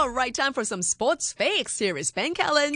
All right, time for some sports fix. Here is Ben Cullen.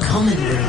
Common room.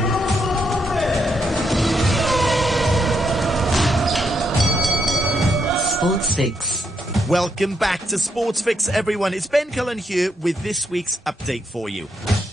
Sports Fix. Welcome back to Sports Fix, everyone. It's Ben Cullen here with this week's update for you.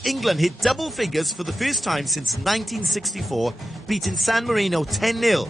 England hit double figures for the first time since 1964, beating San Marino 10 0.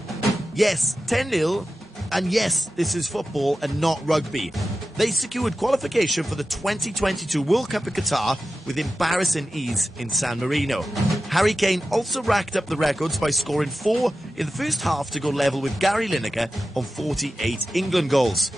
Yes, 10 0. And yes, this is football and not rugby. They secured qualification for the 2022 World Cup in Qatar with embarrassing ease in San Marino. Harry Kane also racked up the records by scoring four in the first half to go level with Gary Lineker on 48 England goals.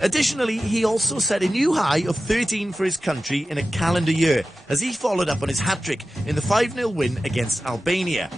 Additionally, he also set a new high of 13 for his country in a calendar year as he followed up on his hat trick in the 5 0 win against Albania.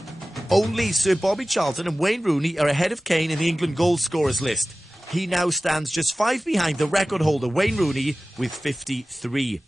Only Sir Bobby Charlton and Wayne Rooney are ahead of Kane in the England goal scorers list. He now stands just five behind the record holder Wayne Rooney with 53.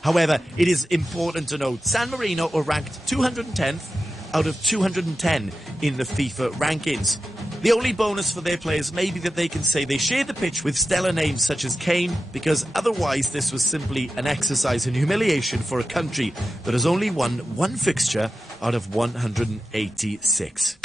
However, it is important to note San Marino are ranked 210th out of 210 in the FIFA rankings. The only bonus for their players may be that they can say they share the pitch with stellar names such as Kane, because otherwise this was simply an exercise in humiliation for a country that has only won one fixture out of 186.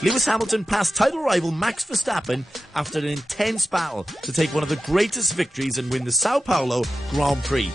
Lewis Hamilton passed title rival Max Verstappen after an intense battle to take one of the greatest victories and win the Sao Paulo Grand Prix.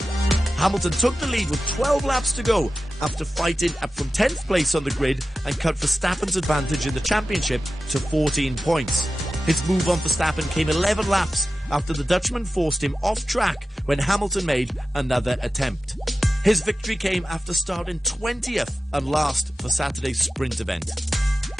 Hamilton took the lead with 12 laps to go after fighting up from 10th place on the grid and cut Verstappen's advantage in the championship to 14 points. His move on Verstappen came 11 laps after the Dutchman forced him off track when Hamilton made another attempt. His victory came after starting 20th and last for Saturday's sprint event.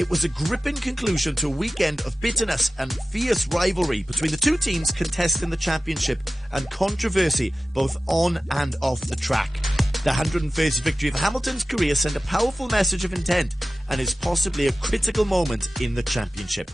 It was a gripping conclusion to a weekend of bitterness and fierce rivalry between the two teams contesting the championship and controversy both on and off the track. The 101st victory of Hamilton's career sent a powerful message of intent and is possibly a critical moment in the championship.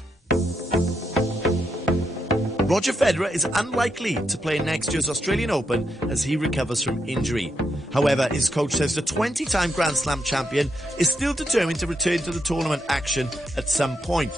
Roger Federer is unlikely to play next year's Australian Open as he recovers from injury. However, his coach says the 20 time Grand Slam champion is still determined to return to the tournament action at some point.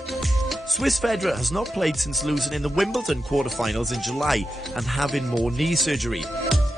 Swiss Federer has not played since losing in the Wimbledon quarterfinals in July and having more knee surgery.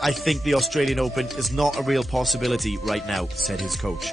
I think the Australian Open is not a real possibility right now, said his coach.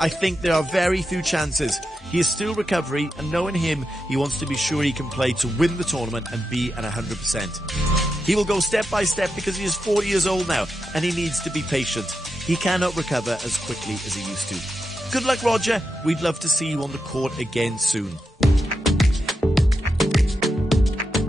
I think there are very few chances. He is still recovering, and knowing him, he wants to be sure he can play to win the tournament and be at 100%. He will go step by step because he is 40 years old now, and he needs to be patient. He cannot recover as quickly as he used to. Good luck, Roger. We'd love to see you on the court again soon.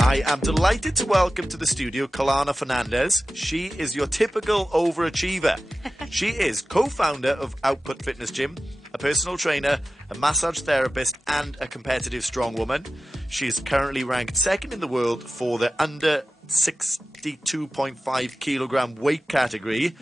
I am delighted to welcome to the studio Kalana Fernandes. She is your typical overachiever. she is co-founder of Output Fitness Gym, a personal trainer, a massage therapist, and a competitive strong woman. She is currently ranked second in the world for the under 62.5 kilogram weight category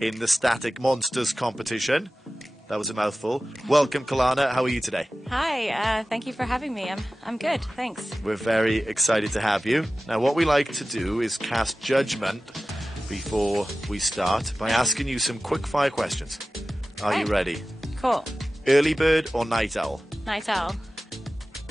in the Static Monsters competition. That was a mouthful. Welcome, Kalana. How are you today? Hi, uh, thank you for having me. I'm, I'm good, thanks. We're very excited to have you. Now, what we like to do is cast judgment before we start by asking you some quick fire questions. Are you ready? Cool. Early bird or night owl? Night owl.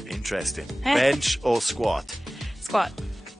Interesting. Bench or squat? Squat.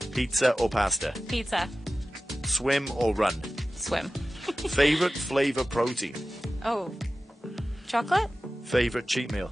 Pizza or pasta? Pizza. Swim or run? Swim. Favorite flavor protein? Oh. Chocolate? Favorite cheat meal?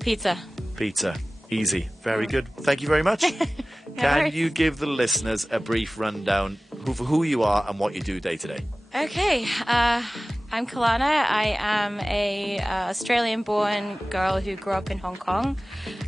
Pizza. Pizza. Easy. Very good. Thank you very much. Can you give the listeners a brief rundown who, for who you are and what you do day to day? Okay, uh, I'm Kalana. I am a uh, Australian-born girl who grew up in Hong Kong.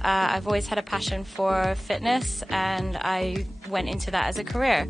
Uh, I've always had a passion for fitness, and I went into that as a career.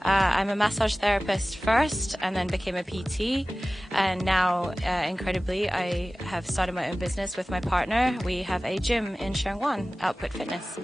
Uh, I'm a massage therapist first, and then became a PT. And now, uh, incredibly, I have started my own business with my partner. We have a gym in Sheungwan, Output Fitness,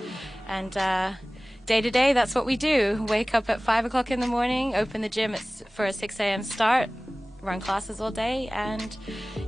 and. Uh, day to day, that's what we do. Wake up at five o'clock in the morning, open the gym for a 6 a.m. start, run classes all day, and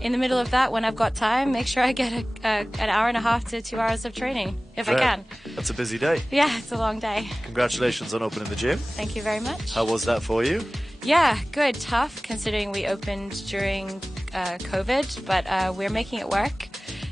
in the middle of that, when I've got time, make sure I get a, a, an hour and a half to two hours of training, if I can. That's a busy day. Yeah, it's a long day. Congratulations on opening the gym. Thank you very much. How was that for you? Yeah, good. Tough considering we opened during uh, COVID, but uh, we're making it work.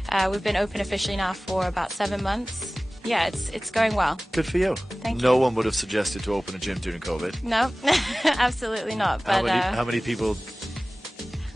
Uh, we've been open officially now for about seven months, yeah, it's it's going well. Good for you. Thank no one would have suggested to open a gym during COVID. No, absolutely not. But how many? uh, how many people?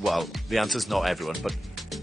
Well, the answer is not everyone, but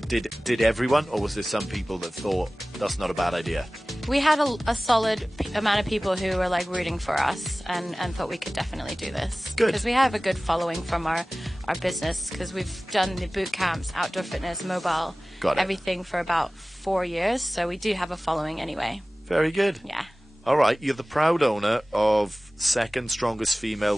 did did everyone, or was there some people that thought that's not a bad idea? we had a, a solid p- amount of people who were like rooting for us and, and thought we could definitely do this. Good. Because we have a good following from our, our business because we've done the boot camps, outdoor fitness, mobile, Got it. everything for about four years. So we do have a following anyway. Very good. Yeah. All right, you're the proud owner of second strongest female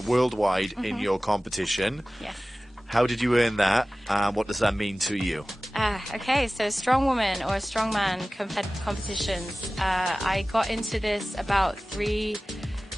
worldwide Mm-hmm. in your competition. Yes. How did you earn that, and what does that mean to you? Uh, okay, so strong woman or strongman compet- competitions. Uh, I got into this about three,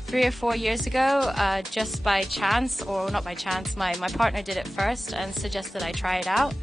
three or four years ago, uh, just by chance, or not by chance. My my partner did it first and suggested I try it out,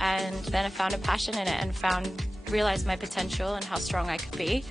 and then I found a passion in it and found realized my potential and how strong I could be.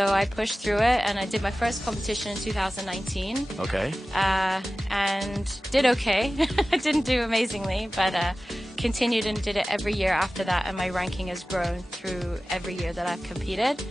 So I pushed through it, and I did my first competition in 2019 Okay. uh, and did okay. I didn't do amazingly, but uh, continued and did it every year after that, and my ranking has grown through every year that I've competed.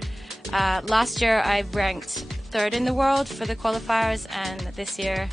Uh, last year, I ranked third in the world for the qualifiers, and this year,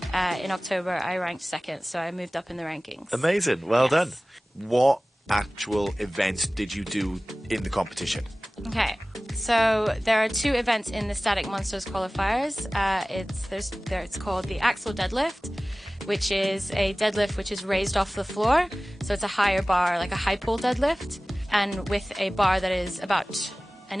uh, in October, I ranked second, so I moved up in the rankings. Amazing. Well Yes. done. What actual event did you do in the competition? Okay, so there are two events in the Static Monsters qualifiers. Uh, it's there's there, it's called the axle Deadlift, which is a deadlift which is raised off the floor, so it's a higher bar, like a high pull deadlift, and with a bar that is about an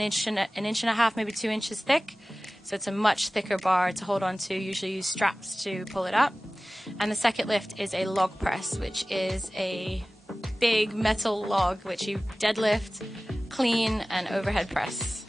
inch and a, an inch and a half, maybe two inches thick. So it's a much thicker bar to hold on to. Usually use straps to pull it up. And the second lift is a log press, which is a big metal log which you deadlift, clean, and overhead press.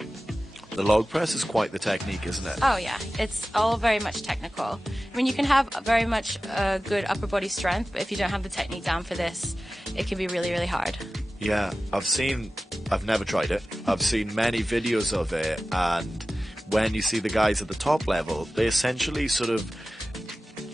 The log press is quite the technique, isn't it? Oh yeah, it's all very much technical. I mean, you can have very much uh, good upper body strength, but if you don't have the technique down for this, it can be really, really hard. Yeah, I've seen, I've never tried it. I've seen many videos of it, and when you see the guys at the top level, they essentially sort of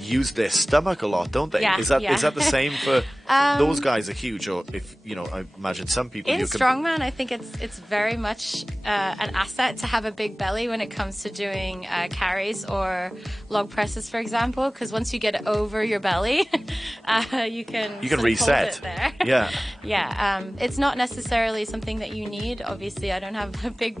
use their stomach a lot, don't they? Yeah, is that is yeah. Um, that the same for those guys? Are huge, or if you know, I imagine some people In strongman, I think it's it's very much uh, an asset to have a big belly when it comes to doing uh, carries or log presses, for example. Because once you get over your belly, uh, you can You can sort of hold reset. Yeah. yeah. Um, it's not necessarily something that you need. Obviously, I don't have a big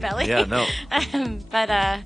belly. Yeah, no. um, but uh,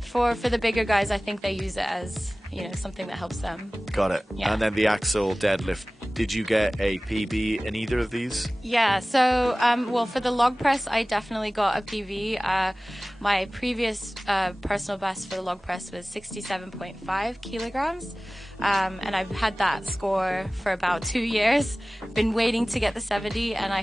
for for the bigger guys, I think they use it as you know something that helps them. Got it. Yeah. And then the axle deadlift. Did you get a PB in either of these? Yeah, so, um, well, for the log press, I definitely got a PB. Uh, my previous uh, personal best for the log press was 67.5 kilograms. Um, and I've had that score for about two years. Been waiting to get the 70, and I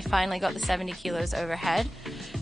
finally got the 70 kilos overhead,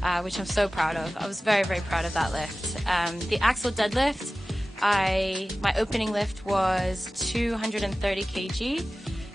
uh, which I'm so proud of. I was very, very proud of that lift. Um, the axle deadlift, I my opening lift was 230 kg,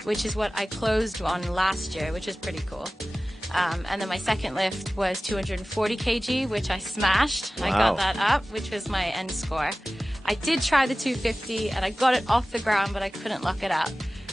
which is what I closed on last year, which is pretty cool. Um, and then my second lift was 240 kg, which I smashed. I got that up, which was my end score. I did try the 250 and I got it off the ground, but I couldn't lock it up.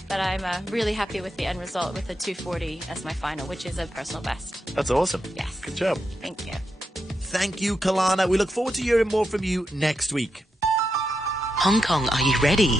But I'm uh, really happy with the end result with the 240 as my final, which is a personal best. That's awesome. Yes. Good job. Thank you. Thank you, Kalana. We look forward to hearing more from you next week. Hong Kong, are you ready?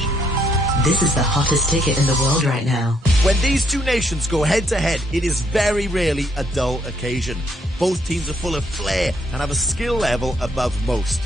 This is the hottest ticket in the world right now. When these two nations go head to head, it is very rarely a dull occasion. Both teams are full of flair and have a skill level above most.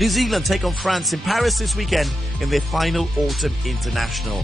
New Zealand take on France in Paris this weekend in their final autumn international.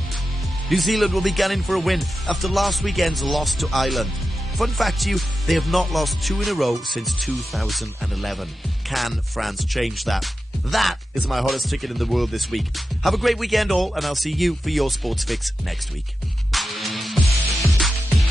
New Zealand will be gunning for a win after last weekend's loss to Ireland. Fun fact to you, they have not lost two in a row since 2011. Can France change that? That is my hottest ticket in the world this week. Have a great weekend all, and I'll see you for your sports fix next week.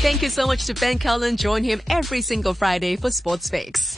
Thank you so much to Ben Cullen. Join him every single Friday for Sports Fix.